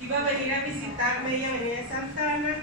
iba a venir a visitarme, ella venía de Santana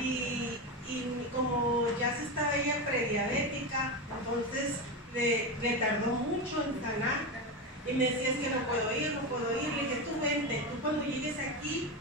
y, y como ya se estaba ella prediabética, entonces le, le tardó mucho en sanar. Y me decía que no puedo ir, no puedo ir, le dije tú vente, tú cuando llegues aquí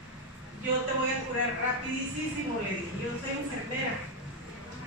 yo te voy a curar rapidísimo, le dije, yo soy enfermera,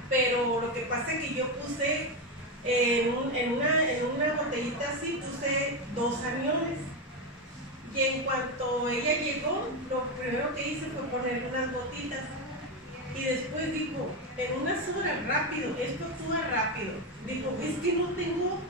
pero lo que pasa es que yo puse en, en, una, en una botellita así, puse dos aniones. Y en cuanto ella llegó, primero que hice fue ponerle unas gotitas. Y después dijo, en unas horas, rápido, esto actúa rápido. Dijo, es que no tengo,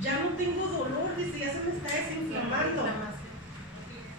ya no tengo dolor, dice, ya se me está desinflamando.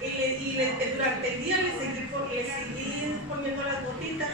Y, le, y le, durante el día le seguí, le seguí poniendo las gotitas.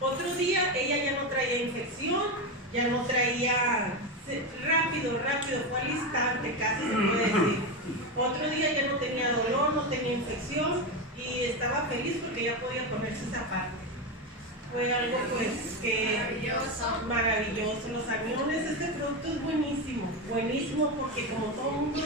Otro día ella ya no traía infección, ya no traía rápido, rápido, fue al instante, casi se puede decir. Otro día ya no tenía infección y estaba feliz porque ya podía ponerse esa parte. Fue algo pues que maravilloso. maravilloso. Los aviones, este producto es buenísimo, buenísimo porque como todo mundo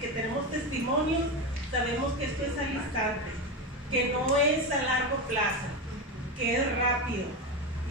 que tenemos testimonios, sabemos que esto es al instante, que no es a largo plazo, que es rápido.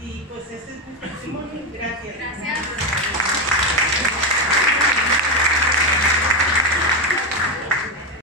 Y pues ese es mi testimonio. Gracias. Gracias.